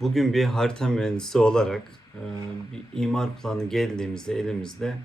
Bugün bir harita mühendisi olarak e, bir imar planı geldiğimizde elimizde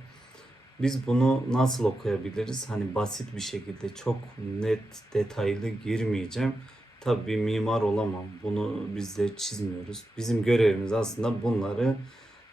biz bunu nasıl okuyabiliriz? Hani basit bir şekilde çok net detaylı girmeyeceğim. Tabii bir mimar olamam. Bunu biz de çizmiyoruz. Bizim görevimiz aslında bunları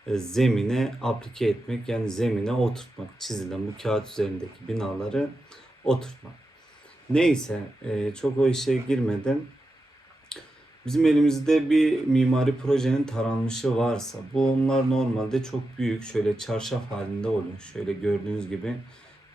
e, zemine aplike etmek yani zemine oturtmak. Çizilen bu kağıt üzerindeki binaları oturtmak. Neyse e, çok o işe girmeden Bizim elimizde bir mimari projenin taranmışı varsa bunlar normalde çok büyük şöyle çarşaf halinde oluyor. Şöyle gördüğünüz gibi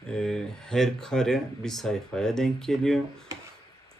e, her kare bir sayfaya denk geliyor.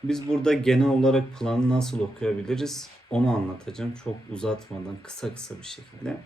Biz burada genel olarak planı nasıl okuyabiliriz onu anlatacağım. Çok uzatmadan kısa kısa bir şekilde.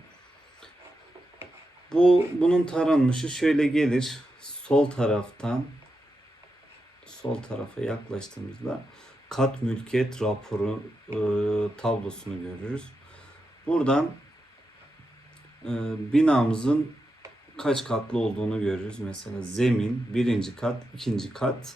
Bu bunun taranmışı şöyle gelir. Sol taraftan sol tarafa yaklaştığımızda kat mülkiyet raporu e, tablosunu görürüz. Buradan e, binamızın kaç katlı olduğunu görürüz. Mesela zemin, birinci kat, ikinci kat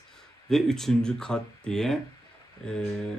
ve üçüncü kat diye e,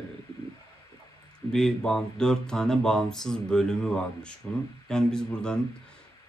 bir bağım, dört tane bağımsız bölümü varmış bunun. Yani biz buradan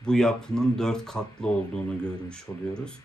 bu yapının dört katlı olduğunu görmüş oluyoruz.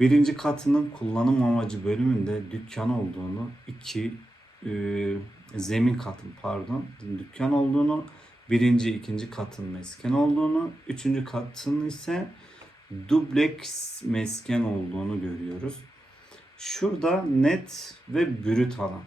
Birinci katının kullanım amacı bölümünde dükkan olduğunu, iki e, zemin katın pardon dükkan olduğunu, birinci ikinci katın mesken olduğunu, üçüncü katın ise dubleks mesken olduğunu görüyoruz. Şurada net ve brüt alan.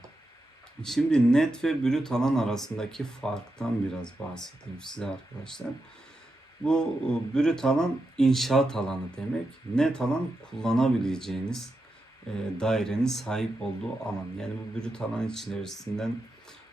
Şimdi net ve brüt alan arasındaki farktan biraz bahsedeyim size arkadaşlar. Bu e, brüt alan inşaat alanı demek. Net alan kullanabileceğiniz e, dairenin sahip olduğu alan. Yani bu brüt alan içerisinden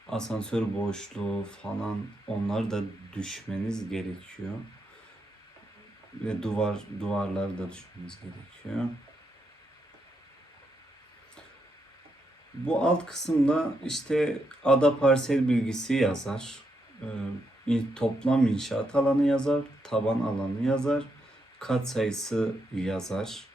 asansör boşluğu falan onları da düşmeniz gerekiyor. Ve duvar duvarları da düşmeniz gerekiyor. Bu alt kısımda işte ada parsel bilgisi yazar. İ- toplam inşaat alanı yazar, taban alanı yazar, kat sayısı yazar.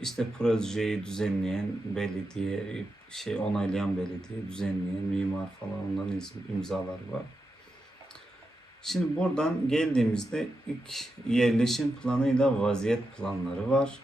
İşte projeyi düzenleyen belediye, şey onaylayan belediye, düzenleyen mimar falan onların imzaları var. Şimdi buradan geldiğimizde ilk yerleşim planıyla vaziyet planları var.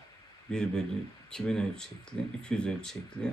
1 bölü 2000 ölçekli, 200 ölçekli.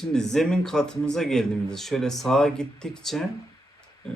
Şimdi zemin katımıza geldiğimizde şöyle sağa gittikçe e,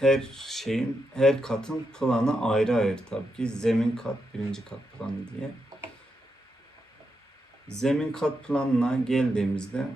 her şeyin, her katın planı ayrı ayrı tabii ki. Zemin kat, birinci kat planı diye. Zemin kat planına geldiğimizde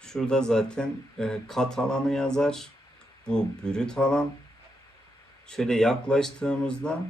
şurada zaten e, kat alanı yazar. Bu brüt alan. Şöyle yaklaştığımızda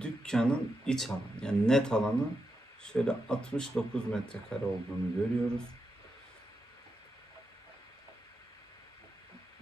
dükkanın iç alanı yani net alanı şöyle 69 metrekare olduğunu görüyoruz.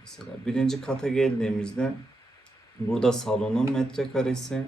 Mesela birinci kata geldiğimizde burada salonun metrekaresi,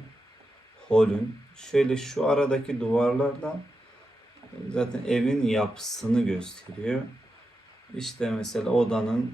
holün, şöyle şu aradaki duvarlarda zaten evin yapısını gösteriyor. İşte mesela odanın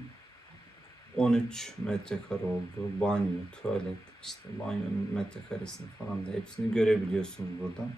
13 metrekare olduğu, banyo, tuvalet, işte banyonun metrekaresini falan da hepsini görebiliyorsunuz buradan.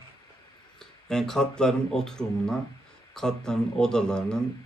Yani katların oturumuna katların odalarının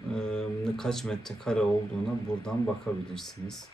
e, kaç metrekare olduğuna buradan bakabilirsiniz.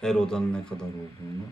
Her odanın ne kadar olduğunu.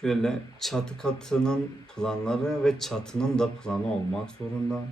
Şöyle çatı katının planları ve çatının da planı olmak zorunda.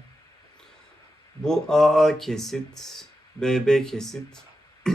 Bu AA kesit, BB kesit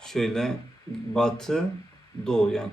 şöyle batı doğu yani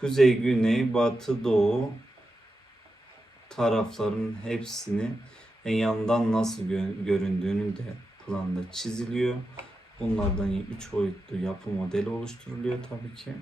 kuzey güney batı doğu tarafların hepsini en yandan nasıl gö- göründüğünü de planda çiziliyor. Bunlardan 3 boyutlu yapı modeli oluşturuluyor tabii ki.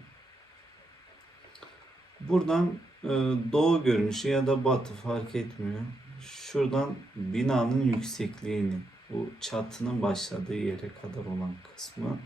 Buradan e, doğu görünüşü ya da batı fark etmiyor. Şuradan binanın yüksekliğini, bu çatının başladığı yere kadar olan kısmı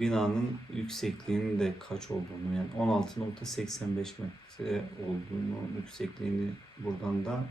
binanın yüksekliğinin de kaç olduğunu yani 16.85 metre olduğunu yüksekliğini buradan da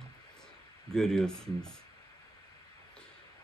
görüyorsunuz.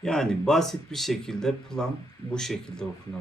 Yani basit bir şekilde plan bu şekilde okunabilir.